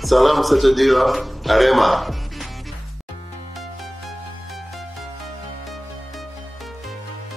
Salam jiwa, Arema.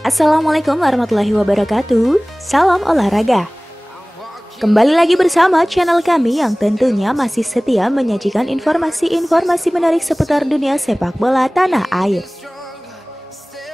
Assalamualaikum warahmatullahi wabarakatuh. Salam olahraga. Kembali lagi bersama channel kami yang tentunya masih setia menyajikan informasi-informasi menarik seputar dunia sepak bola tanah air.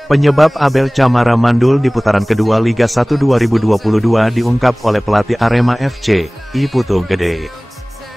Penyebab Abel Camara mandul di putaran kedua Liga 1 2022 diungkap oleh pelatih Arema FC, Iputu Gede.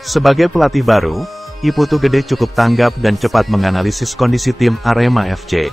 Sebagai pelatih baru, Iputu Gede cukup tanggap dan cepat menganalisis kondisi tim Arema FC.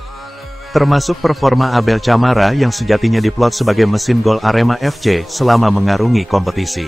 Termasuk performa Abel Camara yang sejatinya diplot sebagai mesin gol Arema FC selama mengarungi kompetisi.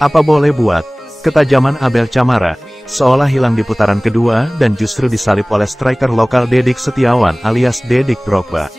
Apa boleh buat, ketajaman Abel Camara, seolah hilang di putaran kedua dan justru disalip oleh striker lokal Dedik Setiawan alias Dedik Drogba.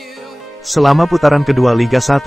Selama putaran kedua Liga 1,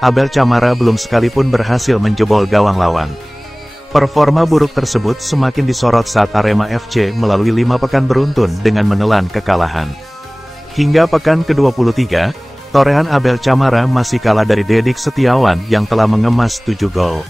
Abel Camara belum sekalipun berhasil menjebol gawang lawan. Performa buruk tersebut semakin disorot saat Arema FC melalui lima pekan beruntun dengan menelan kekalahan. Hingga pekan ke-23, torehan Abel Camara masih kalah dari Dedik Setiawan yang telah mengemas 7 gol.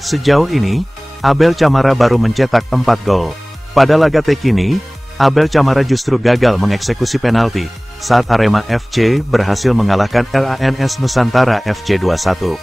Sejauh ini, Abel Camara baru mencetak 4 gol. Pada laga tek ini, Abel Camara justru gagal mengeksekusi penalti, saat Arema FC berhasil mengalahkan LANS Nusantara FC 2-1.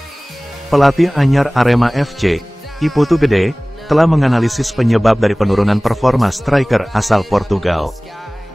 Pelatih anyar Arema FC, Iputu Gede, telah menganalisis penyebab dari penurunan performa striker asal Portugal.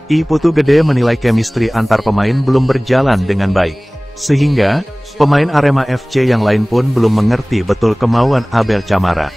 I Putu Gede menilai chemistry antar pemain belum berjalan dengan baik. Sehingga, pemain Arema FC yang lain pun belum mengerti betul kemauan Abel Camara.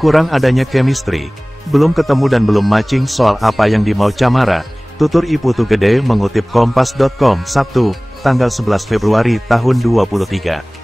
Kurang adanya chemistry, belum ketemu dan belum matching soal apa yang dimau Camara, tutur I Putu Gede mengutip Kompas.com Sabtu, tanggal 11 Februari tahun 2023.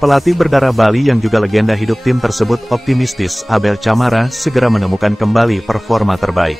Pelatih berdarah Bali yang juga legenda hidup tim tersebut optimistis Abel Camara segera menemukan kembali performa terbaik.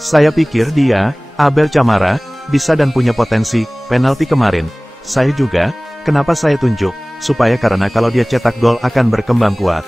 Saya pikir dia, Abel Camara, bisa dan punya potensi, penalti kemarin. Saya juga, kenapa saya tunjuk, supaya karena kalau dia cetak gol akan berkembang kuat.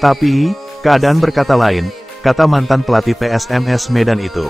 Tapi, keadaan berkata lain, kata mantan pelatih PSMS Medan itu.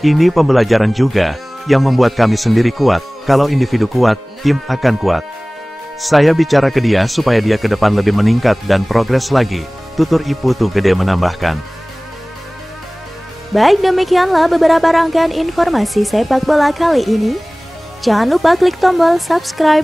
Ini pembelajaran juga, yang membuat kami sendiri kuat, kalau individu kuat, tim akan kuat. Saya bicara ke dia supaya dia ke depan lebih meningkat dan progres lagi, tutur Iputu Gede menambahkan. Baik demikianlah beberapa rangkaian informasi sepak bola kali ini. Jangan lupa klik tombol subscribe.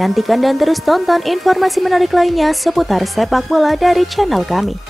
Nantikan dan terus tonton informasi menarik lainnya seputar sepak bola dari channel kami.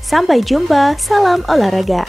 Sampai jumpa, salam olahraga.